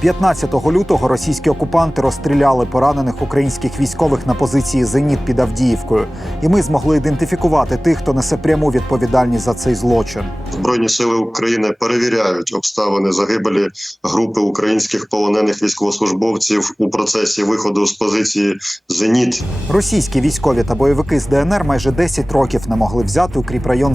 15 лютого російські окупанти розстріляли поранених українських військових на позиції Зеніт під Авдіївкою, і ми змогли ідентифікувати тих, хто несе пряму відповідальність за цей злочин. Збройні сили України перевіряють обставини загибелі групи українських полонених військовослужбовців у процесі виходу з позиції Зеніт. Російські військові та бойовики з ДНР майже 10 років не могли взяти укріпрайон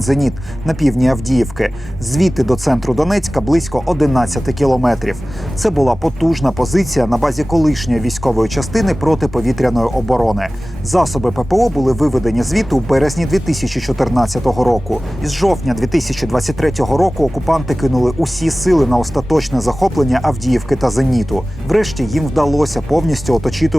Зеніт на півдні Авдіївки. Звідти до центру Донецька близько 11 кілометрів. Це була потужна позиція на базі колишньої військової частини протиповітряної оборони. Засоби ППО були виведені звідти у березні 2014 року. Із жовтня 2023 року окупанти кинули усі сили на остаточне захоплення Авдіївки та Зеніту. Врешті їм вдалося повністю оточити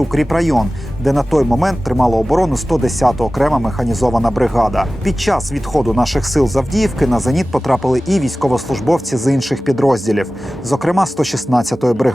укріпрайон, де на той момент тримала оборону 110-та окрема механізована бригада. Під час відходу наших сил з Авдіївки на Зеніт потрапили і військовослужбовці з інших підрозділів, зокрема 116-ї бригади.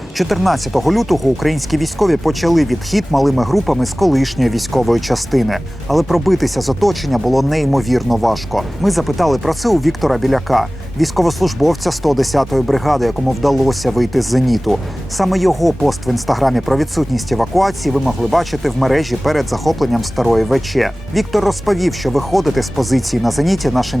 14 лютого українські військові почали відхід малими групами з колишньої військової частини, але пробитися з оточення було неймовірно важко. Ми запитали про це у Віктора Біляка, військовослужбовця 110-ї бригади, якому вдалося вийти з зеніту. Саме його пост в інстаграмі про відсутність евакуації ви могли бачити в мережі перед захопленням старої ВЧ. Віктор розповів, що виходити з позиції на зеніті нашим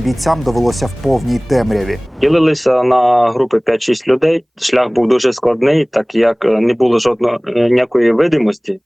бійцям довелося в повній темряві. Ділилися на групи 5-6 людей. Шлях був дуже складний, так як е, не було жодної е, ніякої видимості.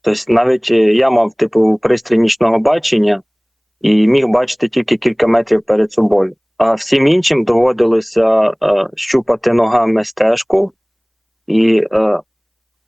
Тобто, навіть е, я мав типу пристрій нічного бачення і міг бачити тільки кілька метрів перед собою. А всім іншим доводилося е, щупати ногами стежку і е,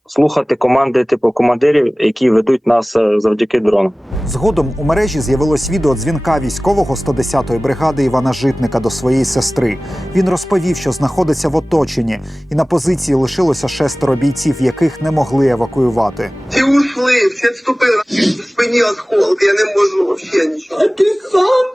слухати команди, типу командирів, які ведуть нас е, завдяки дрону. Згодом у мережі з'явилось відео дзвінка військового 110-ї бригади Івана Житника до своєї сестри. Він розповів, що знаходиться в оточенні, і на позиції лишилося шестеро бійців, яких не могли евакуювати. Всі ушли, всі відступили. В спині осколок, я не можу вообще нічого. А ты сам.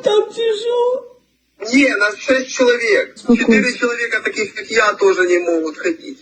Ні, нас шесть чоловік. Четыре чоловіка таких, як я, теж не можуть ходить.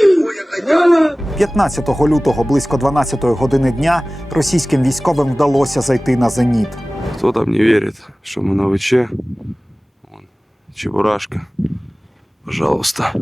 Чого я хотів? 15 лютого близько 12 години дня російським військовим вдалося зайти на зеніт. Хто там не вірить, що ми на ВЧ? Вон, Чебурашка. Пожалуйста.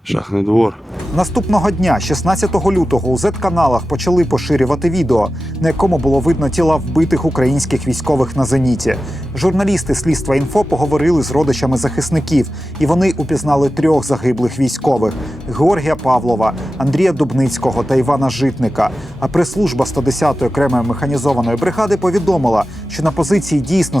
Вон, Шахный двор. Наступного дня, 16 лютого, у Z-каналах почали поширювати відео, на якому було видно тіла вбитих українських військових на зеніті. Журналісти слідства інфо поговорили з родичами захисників, і вони упізнали трьох загиблих військових: Георгія Павлова, Андрія Дубницького та Івана Житника. А прес-служба 110-ї окремої механізованої бригади повідомила, що на позиції дійсно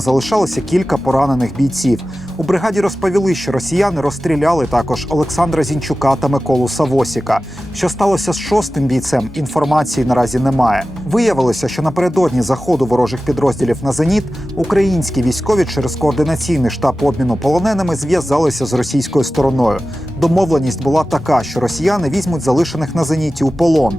залишалося кілька поранених бійців. У бригаді розповіли, що росіяни розстріляли також Олександра Зінчука та Миколу Савосіка. Що сталося з шостим бійцем, інформації наразі немає. Виявилося, що напередодні заходу ворожих підрозділів на зеніт українські військові через координаційний штаб обміну полоненими зв'язалися з російською стороною. Домовленість була така, що росіяни візьмуть залишених на зеніті у полон,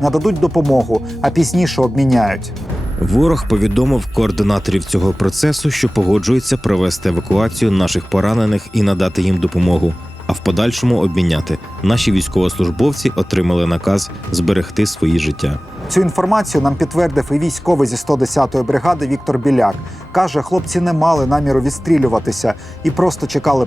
нададуть допомогу, а пізніше обміняють. Ворог повідомив координаторів цього процесу, що погоджується провести евакуацію наших поранених і надати їм допомогу. А в подальшому обміняти наші військовослужбовці отримали наказ зберегти свої життя. Цю інформацію нам підтвердив і військовий зі 110-ї бригади Віктор Біляк. Каже, хлопці не мали наміру відстрілюватися і просто чекали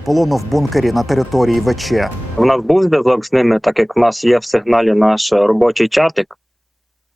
полону в бункері на території ВЧ. У нас був зв'язок з ними, так як в нас є в сигналі наш робочий чатик,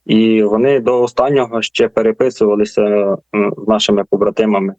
і вони до останнього ще переписувалися з нашими побратимами.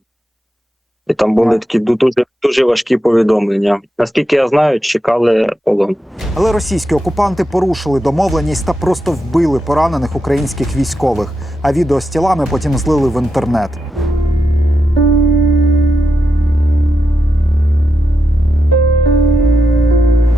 І там були такі ду- дуже, дуже важкі повідомлення. Наскільки я знаю, чекали полон. Але російські окупанти порушили домовленість та просто вбили поранених українських військових. А відео з тілами потім злили в інтернет.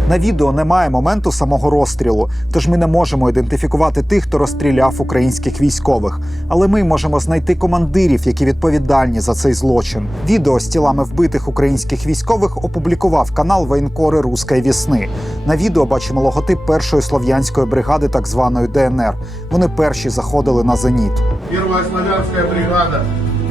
На відео немає моменту самого розстрілу, тож ми не можемо ідентифікувати тих, хто розстріляв українських військових. Але ми можемо знайти командирів, які відповідальні за цей злочин. Відео з тілами вбитих українських військових опублікував канал Воєнкори Руської вісни. На відео бачимо логотип першої слов'янської бригади, так званої ДНР. Вони перші заходили на зеніт. Первая славянская бригада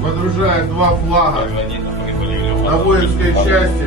водружает два флага на воинской части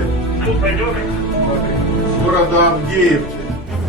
города Авдеевки.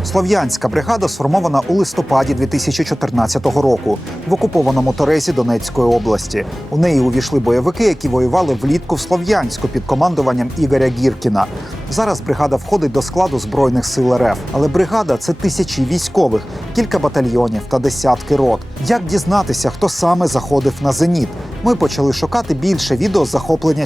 Слов'янська бригада сформована у листопаді 2014 року в окупованому Торезі Донецької області. У неї увійшли бойовики, які воювали влітку в Слов'янську під командуванням Ігоря Гіркіна. Зараз бригада входить до складу збройних сил РФ. Але бригада це тисячі військових, кілька батальйонів та десятки рот. Як дізнатися, хто саме заходив на зеніт? Ми почали шукати більше відео з захоплення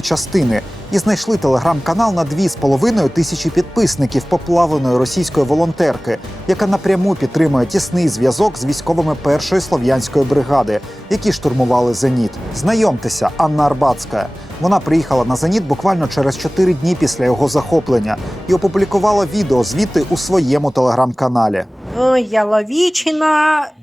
частини і знайшли телеграм-канал на 2,5 тисячі підписників поплавленої російської волонтерки, яка напряму підтримує тісний зв'язок з військовими першої слов'янської бригади, які штурмували зеніт. Знайомтеся, Анна Арбацька. Вона приїхала на зеніт буквально через 4 дні після його захоплення і опублікувала відео звідти у своєму телеграм-каналі. Ой, яловичина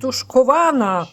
тушкована,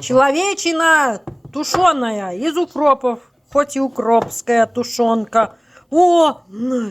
человечина тушеная из укропов, хоть и укропская тушенка. О,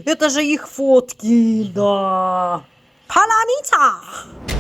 это же их фотки, да. Паламица!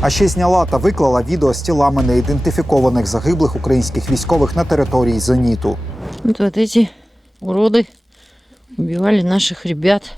А ще зняла та виклала відео з тілами неідентифікованих загиблих українських військових на території зеніту. Вот, вот эти уроды убивали наших ребят.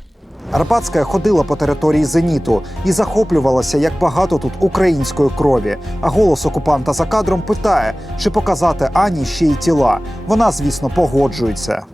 Арбатська ходила по території зеніту і захоплювалася, як багато тут української крові. А голос окупанта за кадром питає, чи показати Ані ще й тіла. Вона, звісно, погоджується.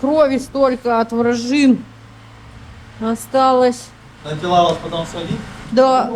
Крові столько від вражин осталось. На тіла вас потім сводить? Да.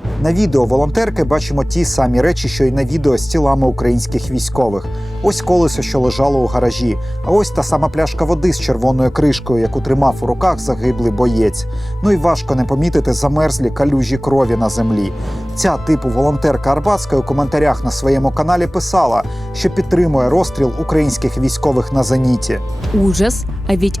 На відео волонтерки бачимо ті самі речі, що й на відео з тілами українських військових. Ось колесо, що лежало у гаражі, а ось та сама пляшка води з червоною кришкою, яку тримав у руках загиблий боєць. Ну і важко не помітити замерзлі калюжі крові на землі. Ця типу волонтерка Арбатська у коментарях на своєму каналі писала, що підтримує розстріл українських військових на зеніті. Ужас, а ведь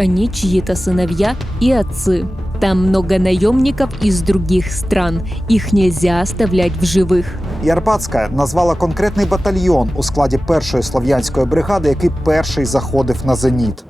они чьи-то сыновья и отцы. Там много наемников из других стран. Их нельзя оставлять в живых. Ярбацька назвала конкретний батальйон у складі першої слов'янської бригади, який перший заходив на зеніт.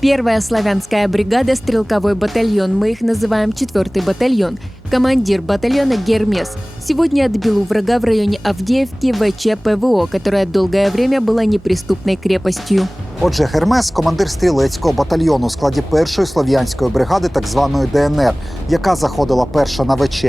Первая славянская бригада, стрелковой батальон, мы их называем четвертый батальон. Командир батальона Гермес сегодня отбил у врага в районе Авдеевки ВЧ ПВО, которая долгое время была неприступной крепостью. Отже, Гермес командир стрілецького батальйону у складі першої слов'янської бригади, так званої ДНР, яка заходила перша на ВЧ.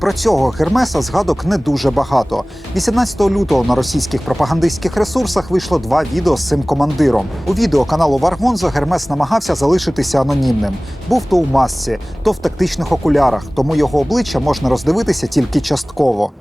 Про цього Гермеса згадок не дуже багато. 18 лютого на російських пропагандистських ресурсах вийшло два відео з цим командиром. У відео каналу Варгонзо Гермес намагався залишитися анонімним. Був то у масці, то в тактичних окулярах, тому його обличчя можна роздивитися тільки частково.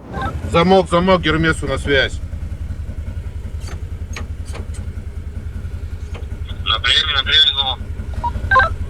Замок, замок, Гермесу на связь.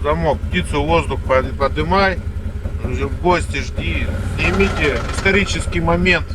Замок, птицу в воздух под- подымай, в гости жди, снимите исторический момент,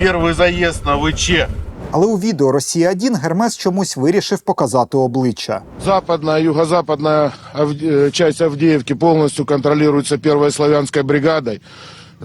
первый заезд на ВЧ. Але у відео Росія 1 Гермес чомусь вирішив показати обличчя. Западна юго-западна Авд- Авдіївки часть контролюється первой славянской бригадой.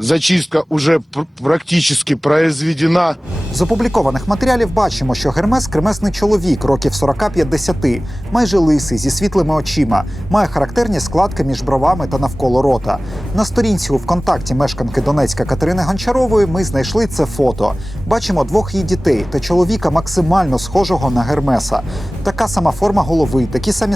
Зачистка уже пр- практически произведена. З опублікованих матеріалів бачимо, що Гермес кремесний чоловік років 40-50, майже лисий, зі світлими очима, має характерні складки між бровами та навколо рота. На сторінці у ВКонтакті мешканки Донецька Катерини Гончарової ми знайшли це фото. Бачимо двох її дітей та чоловіка максимально схожого на Гермеса. Така сама форма голови, такі самі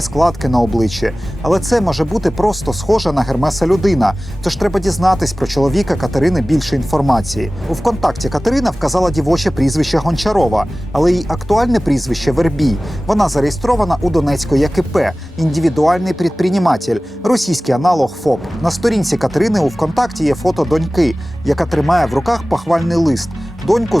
складки на обличчі. Але це може бути просто схожа на Гермеса людина. Тож треба дізнатись про чоловіка Катерини більше інформації. У ВКонтакті Катерина вказала дівоче прізвище Гончарова, але її актуальне прізвище Вербій. Вона зареєстрована у Донецької ЯКП, індивідуальний підприєматель, російський аналог ФОП. На сторінці Катерини у ВКонтакті є фото доньки, яка тримає в руках похвальний лист. Доньку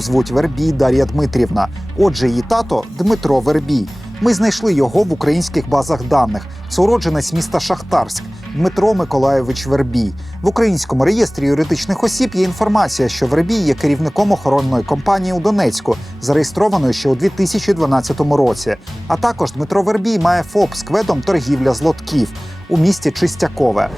звуть Вербій Дар'я Дмитрівна. Отже, її тато Дмитро Вербій. Ми знайшли його в українських базах даних. Це уродженець міста Шахтарськ Дмитро Миколайович Вербій. В українському реєстрі юридичних осіб є інформація, що Вербій є керівником охоронної компанії у Донецьку, зареєстрованої ще у 2012 році. А також Дмитро Вербій має ФОП з кведом торгівля злотків у місті Чистякове.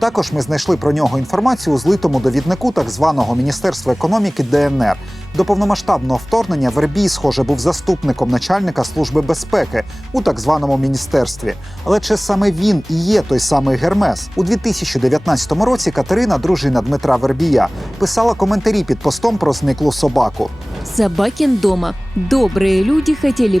Також ми знайшли про нього інформацію у злитому довіднику так званого Міністерства економіки ДНР. До повномасштабного вторгнення Вербій, схоже, був заступником начальника служби безпеки у так званому міністерстві. Але чи саме він і є той самий Гермес? У 2019 році Катерина, дружина Дмитра Вербія, писала коментарі під постом про зниклу собаку. Собакин дома. Добрые люди хотели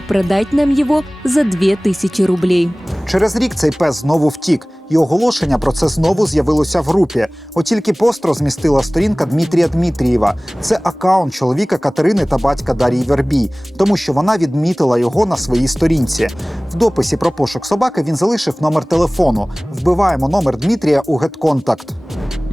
продать нам его за 2000 рублей. Через рік цей пес знову втік. І оголошення про це знову з'явилося в групі. От тільки пост розмістила сторінка Дмитрія Дмитрієва. Це акаунт чоловіка Катерини та батька Дарії Вербій, тому що вона відмітила його на своїй сторінці. В дописі про пошук собаки він залишив номер телефону. Вбиваємо номер Дмитрія у GetContact.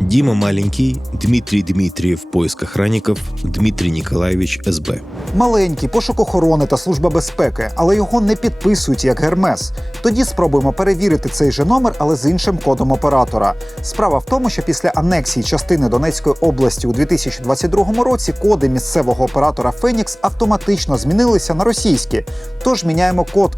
Дима Маленький, Дмитрий Дмитриев в поиск охранников, Дмитрий Николаевич СБ. Маленький пошук охорони та служба безпеки, але його не підписують як гермес. Тоді спробуємо перевірити цей же номер, але з іншим кодом оператора. Справа в тому, що після анексії частини Донецької області у 2022 році коди місцевого оператора Фенікс автоматично змінилися на російські. Тож міняємо код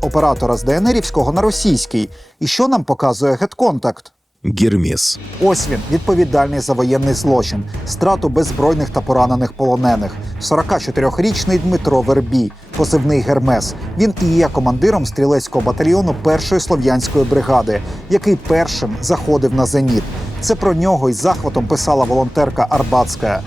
оператора з ДНРівського на російський. І що нам показує GetContact? Гермес. Ось він відповідальний за воєнний злочин, страту беззбройних та поранених полонених. 44-річний Дмитро Вербій, позивний Гермес. Він і є командиром стрілецького батальйону першої слов'янської бригади, який першим заходив на зеніт. Це про нього із захватом писала волонтерка Арбатська.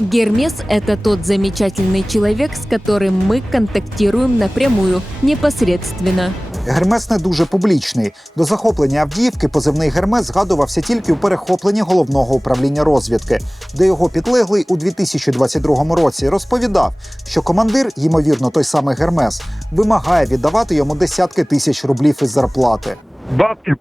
Гермес – это тот замечательный человек, с которым мы контактируем напрямую, непосредственно. Гермес не дуже публічний. До захоплення Авдіївки позивний Гермес згадувався тільки у перехопленні головного управління розвідки, де його підлеглий у 2022 році розповідав, що командир, ймовірно, той самий Гермес, вимагає віддавати йому десятки тисяч рублів із зарплати. Бабки,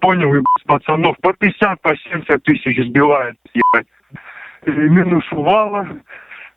понял, и с пацанов по 50, по 70 тысяч сбивает, ебать. И минус вала,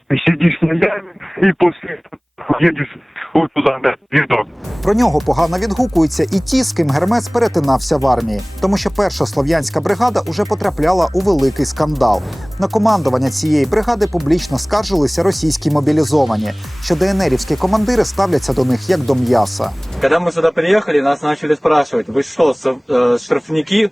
на яме, и после этого едешь вот туда, да, видок. Про нього погано відгукуються і ті, з ким Гермес перетинався в армії, тому що перша слов'янська бригада уже потрапляла у великий скандал. На командування цієї бригади публічно скаржилися російські мобілізовані, що ДНРівські командири ставляться до них як до м'яса. Когда мы сюда приехали, нас начали спрашивать, вы что, со- э, штрафники,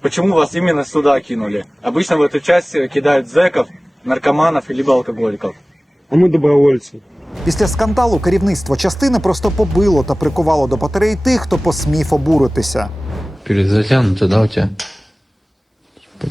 почему вас именно сюда кинули? Обычно в эту часть э, кидают зэков, наркоманов либо алкоголиков. А мы добровольцы. Після скандалу керівництво частини просто побило та прикувало до батареї тих, хто посмів обуритися. Перезатянуто, да, у тебя?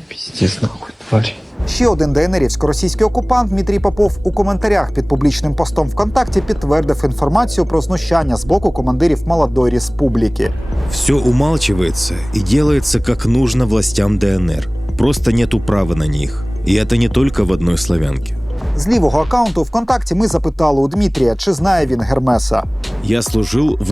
Пиздец, нахуй, тварь. Ще один ДНРівсько-російський окупант Дмитрій Попов у коментарях під публічним постом ВКонтакті підтвердив інформацію про знущання з боку командирів молодої республіки. Все умалчивается и делается как нужно властям ДНР. Просто нету права на них. И это не только в одной славянке. З лівого акаунту ВКонтакті ми запитали у Дмитрія, чи знає він Гермеса. Я служил в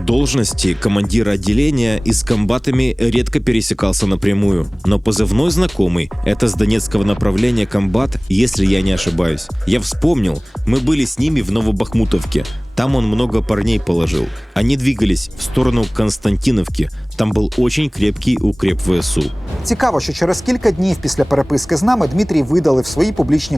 должности командира отделения и с комбатами редко пересекался напрямую. Но позывной знакомый – это с донецкого направления комбат, если я не ошибаюсь. Я вспомнил, мы были с ними в Новобахмутовке. Там он много парней положил. Они двигались в сторону Константиновки. Там был очень крепкий укреп ВСУ. Цікаво, що через кілька днів після переписки з нами Дмитрій видалив свої публічні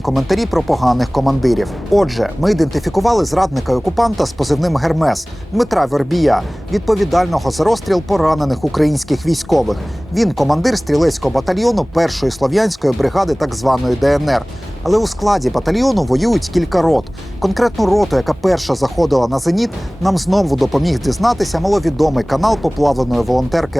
коментарі про поганих командирів. Отже, ми ідентифікували зрадника і окупанта з позивним Гермес Дмитра Вербія, відповідального за розстріл поранених українських військових. Він командир стрілецького батальйону першої слов'янської бригади так званої ДНР. Але у складі батальйону воюють кілька рот. Конкретну роту, яка перша заходила на зеніт, нам знову допоміг дізнатися маловідомий канал поплавленої волонтерки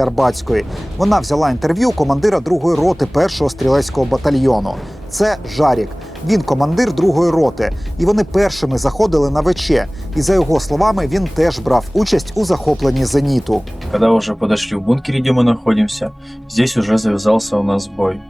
Арбатської. Вона взяла інтерв'ю у командира другої роти першого стрілецького батальйону. Це Жарік. Він командир другої роти, і вони першими заходили на ВЧ. І за його словами, він теж брав участь у захопленні зеніту. Когда уже подошли в бункере, где мы находимся, здесь уже завязался у нас бой.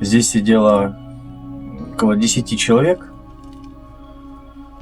Здесь сидело около 10 человек.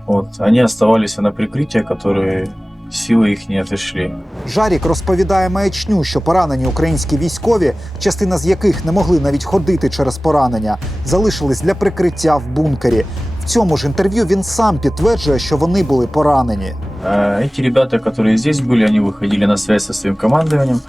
Вот, они оставались на прикрытие, которые силы их не отошли. Жарік розповідає маячню, що поранені українські військові, частина з яких не могли навіть ходити через поранення, залишились для прикриття в бункері. В цьому ж інтерв'ю він сам підтверджує, що вони були поранені. А Эти ребята, которые здесь были, они выходили на связь со своим командованием.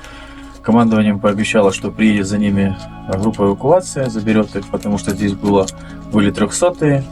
Командование им пообещало, что приедет за ними группа эвакуации, заберет их, потому что здесь было, были трехсотые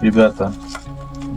ребята,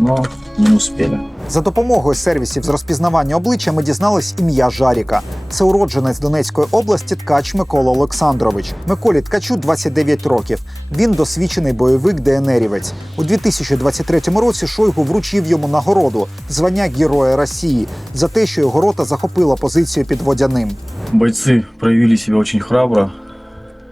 но не успели. За допомогою сервісів з розпізнавання обличчя ми дізнались ім'я Жаріка. Це уродженець Донецької області Ткач Микола Олександрович. Миколі Ткачу 29 років. Він досвідчений бойовик ДНРівець. У 2023 році Шойгу вручив йому нагороду звання Героя Росії за те, що його рота захопила позицію під водяним. Бойцы проявили себя очень храбро.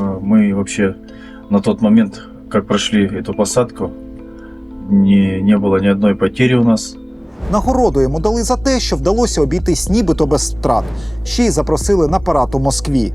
Э, Мы вообще на тот момент, как прошли эту посадку, не, не было ни одной потери у нас. Нагороду йому дали за те, що вдалося обійтись нібито без втрат. Ще й запросили на парад у Москві.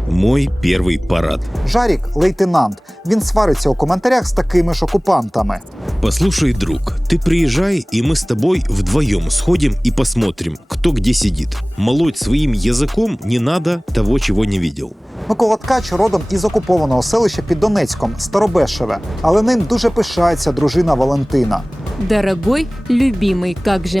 Мой перший парад. Жарік лейтенант. Він свариться у коментарях з такими ж окупантами. Послушай, друг, ты приезжай, и мы с тобой вдвоем сходим и посмотрим, кто где сидит. Молоть своим языком не надо того, чего не видел. Микола Ткач родом із окупованого селища під Донецьком Старобешеве, але ним дуже пишається дружина Валентина. Дорогой, любимый, как же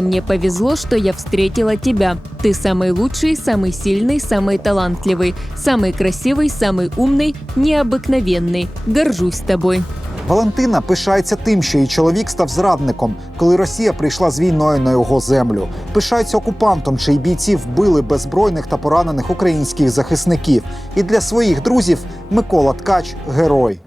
мне повезло, что я встретила тебя. Ты самый лучший, самый сильный, самый талантливый, самый красивый, самый умный, необыкновенный. Горжусь тобой. Валентина пишається тим, що її чоловік став зрадником, коли Росія прийшла з війною на його землю. Пишається окупантом, чиї бійці вбили беззбройних та поранених українських захисників. І для своїх друзів Микола Ткач герой.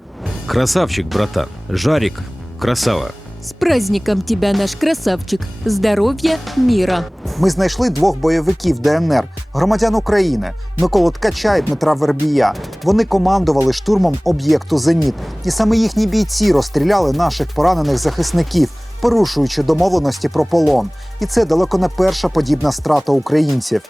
Красавчик, братан. Жарік, красава. С праздником тебя, наш красавчик. Здоров'я, міра! Ми знайшли двох бойовиків ДНР, громадян України Миколу Ткача і Дмитра Вербія. Вони командували штурмом об'єкту Зеніт, і саме їхні бійці розстріляли наших поранених захисників, порушуючи домовленості про полон. І це далеко не перша подібна страта українців.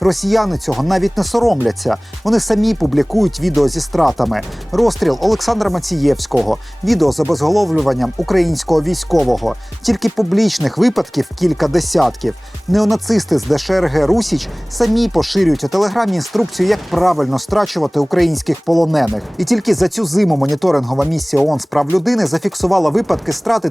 Росіяни цього навіть не соромляться. Вони самі публікують відео зі стратами. Розстріл Олександра Мацієвського, відео з обезголовлюванням українського військового. Тільки публічних випадків кілька десятків. Неонацисти з ДШРГ Русіч самі поширюють у телеграмі інструкцію, як правильно страчувати українських полонених. І тільки за цю зиму моніторингова місія ООН з прав людини зафіксувала випадки страти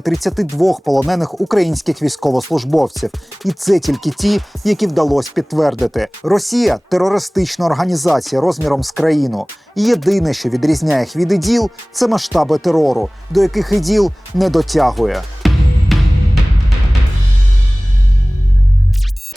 32 полонених українських військовослужбовців. І це тільки ті, які вдалося підтвердити. Росія терористична організація розміром з країну. Єдине, що відрізняє їх від іділ, це масштаби терору, до яких іділ не дотягує.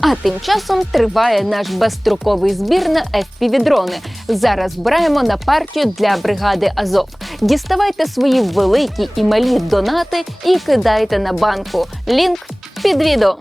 А тим часом триває наш безстроковий збір на FPV-дрони. Зараз збираємо на партію для бригади Азов. Діставайте свої великі і малі донати і кидайте на банку. Лінк під відео.